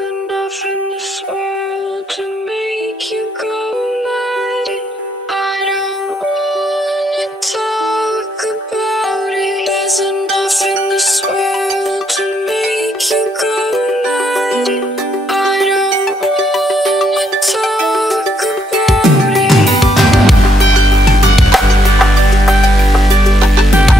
Enough in this world to make you go mad. I don't wanna talk about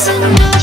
doesn't know